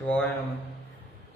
சிவாய நம.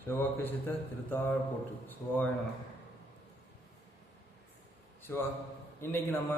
சிவாக்கிய சித்த திருத்தாள் போற்று. சிவாய நம. சிவா இன்னைக்கு நம்ம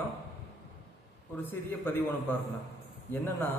ஒரு சிறிய பதிவு ஒன்று பார்க்கலாம் என்னன்னா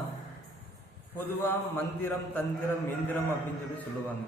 பொதுவாக மந்திரம் தந்திரம் எந்திரம் அப்படின்னு சொல்லி சொல்லுவாங்க.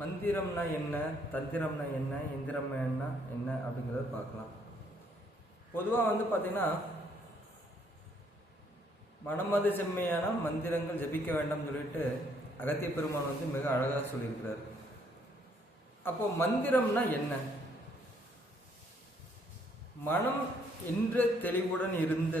மந்திரம்னா என்ன தந்திரம்னா என்ன எந்திரம்னா என்ன என்ன அப்படிங்கிறத பார்க்கலாம். பொதுவாக வந்து பார்த்திங்கன்னா மனமது செம்மையான மந்திரங்கள் ஜபிக்க வேண்டாம்னு சொல்லிட்டு அகத்திய பெருமான் வந்து மிக அழகாக சொல்லியிருக்கிறார். அப்போ மந்திரம்னா என்ன? மனம் என்ற தெளிவுடன் இருந்து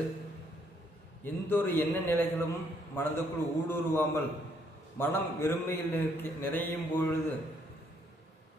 எந்த ஒரு எண்ண நிலைகளும் மனதுக்குள் ஊடுருவாமல் மனம் வெறுமையில் நிறையும் பொழுது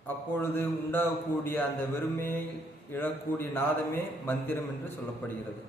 அப்பொழுது உண்டாகக்கூடிய அந்த வெறுமையை இழக்கூடிய நாதமே மந்திரம் என்று சொல்லப்படுகிறது.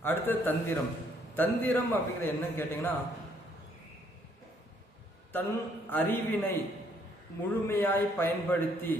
அடுத்தது தந்திரம். தந்திரம் அப்படிங்கிற என்ன கேட்டிங்கன்னா தன் அறிவினை முழுமையாய் பயன்படுத்தி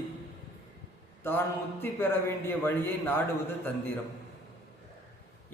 தான் முத்தி பெற வேண்டிய வழியை நாடுவது தந்திரம்.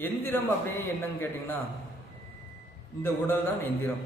எந்திரம் அப்படின்னு என்னன்னு கேட்டிங்கன்னா இந்த உடல் தான் எந்திரம்.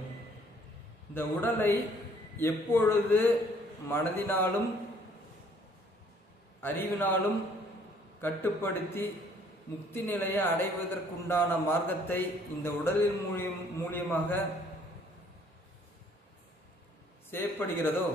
இந்த உடலை எப்பொழுது மனதினாலும் அறிவினாலும் கட்டுப்படுத்தி முக்தி நிலையை அடைவதற்குண்டான மார்க்கத்தை இந்த உடலின் மூலியம் மூலியமாக செய்யப்படுகிறதோ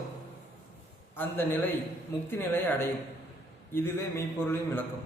அந்த நிலை முக்தி நிலை அடையும். இதுவே மெய்ப்பொருளின் விளக்கம்.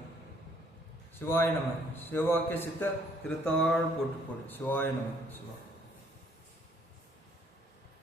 சிவாய நம. சிவாக்கிய சித்த திருத்தாள் போட்டு போடு. சிவாய நம. சிவா